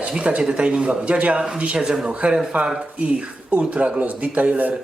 Cześć, witajcie detailingowi dziadzia. Dzisiaj ze mną Herenfart i ich Ultra Gloss Detailer.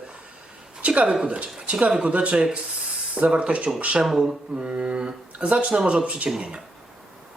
Ciekawy kudeczek. Ciekawy kudeczek z zawartością krzemu. Mm, Zacznę może od przyciemnienia,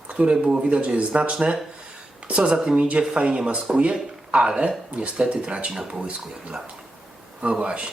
które było widać, że jest znaczne. Co za tym idzie, fajnie maskuje, ale niestety traci na połysku jak dla mnie. No właśnie.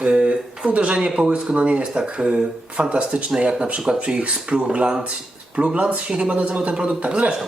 Yy, uderzenie połysku no nie jest tak yy, fantastyczne jak na przykład przy ich. Spluch Glance się chyba nazywał ten produkt? Tak, zresztą.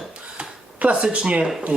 Klasycznie yy,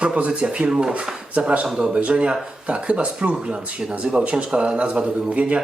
propozycja filmu. Zapraszam do obejrzenia. Tak, chyba Spluch Glance się nazywał. Ciężka nazwa do wymówienia.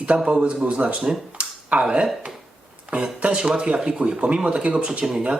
I tam połysk był znaczny, ale yy, ten się łatwiej aplikuje. Pomimo takiego przyciemnienia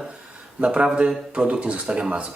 naprawdę produkt nie zostawia mazów.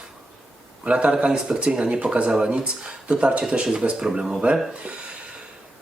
Latarka inspekcyjna nie pokazała nic. Dotarcie też jest bezproblemowe.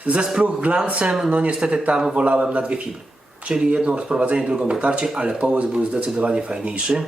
Ze spluch glancem, no niestety tam wolałem na dwie fibry. Czyli jedną rozprowadzenie, drugą dotarcie, ale połysk był zdecydowanie fajniejszy.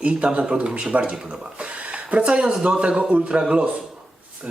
I tamten produkt mi się bardziej podoba. Wracając do tego Ultra Glossu. Yy,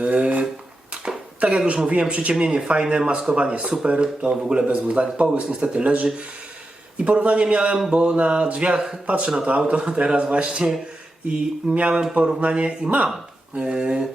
tak jak już mówiłem, przyciemnienie fajne, maskowanie super, to w ogóle bez zdań. Połysk niestety leży. I porównanie miałem, bo na drzwiach patrzę na to auto teraz właśnie i miałem porównanie i mam. Yy,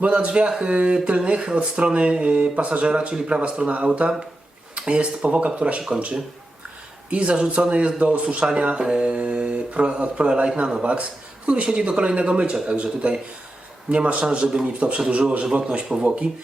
bo na drzwiach y, tylnych od strony y, pasażera, czyli prawa strona auta, jest powłoka, która się kończy i zarzucony jest do osuszania y, od ProLite Nanovax, który siedzi do kolejnego mycia, także tutaj nie ma szans, żeby mi to przedłużyło żywotność powłoki.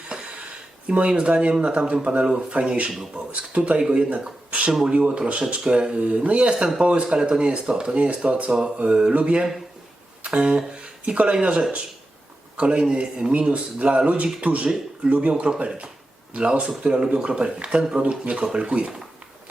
I moim zdaniem na tamtym panelu fajniejszy był połysk. Tutaj go jednak przymuliło troszeczkę. y, No jest ten połysk, ale to nie jest to. To nie jest to, co y, lubię. Y, I kolejna rzecz. Kolejny minus dla ludzi, którzy lubią kropelki. Dla osób, które lubią kropelki. Ten produkt nie kropelkuje.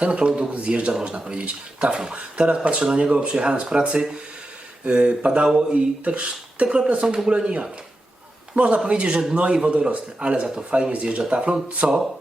Ten produkt zjeżdża, można powiedzieć, taflą. Teraz patrzę na niego, przyjechałem z pracy, yy, padało i te, te krople są w ogóle nijakie. Można powiedzieć, że dno i wodorosty, ale za to fajnie zjeżdża taflą, co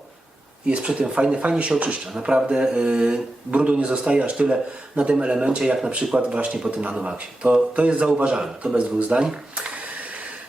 jest przy tym fajne, fajnie się oczyszcza. Naprawdę yy, brudu nie zostaje aż tyle na tym elemencie, jak na przykład właśnie po tym Nanovaxie. To, to jest zauważalne, to bez dwóch zdań.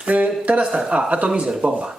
Yy, teraz tak, a atomizer, bomba.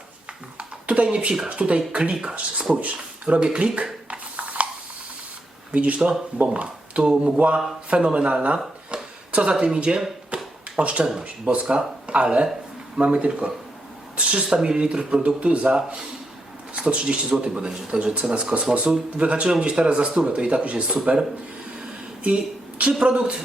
Tutaj nie psikasz, tutaj klikasz, spójrz. Robię klik, widzisz to? Bomba. Tu mgła fenomenalna. Co za tym idzie? Oszczędność boska, ale mamy tylko 300 ml produktu za 130 zł bodajże, także cena z kosmosu. Wyhaczyłem gdzieś teraz za stówę, to i tak już jest super. I czy produkt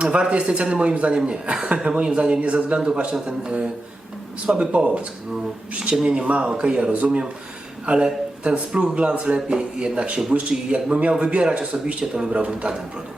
warty jest tej ceny? Moim zdaniem nie. Moim zdaniem nie, ze względu właśnie na ten y, słaby połysk. No, przyciemnienie ma, ok, ja rozumiem, ale ten spluch glans lepiej jednak się błyszczy i jakbym miał wybierać osobiście, to wybrałbym tamten produkt.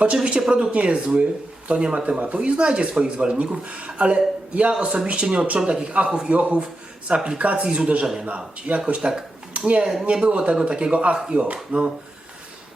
Oczywiście produkt nie jest zły, to nie ma tematu i znajdzie swoich zwolenników, ale ja osobiście nie odczułem takich achów i ochów z aplikacji z uderzenia na aucie. Jakoś tak, nie, nie było tego takiego ach i och. No,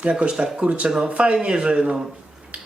jakoś tak kurczę, no fajnie, że no,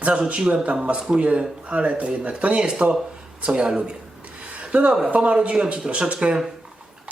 zarzuciłem, tam maskuję, ale to jednak to nie jest to, co ja lubię. No dobra, pomarudziłem Ci troszeczkę.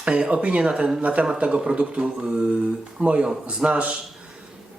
E, opinię na, ten, na temat tego produktu yy, moją znasz.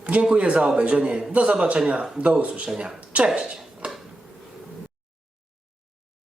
Dziękuję za obejrzenie. Do zobaczenia, do usłyszenia. Cześć!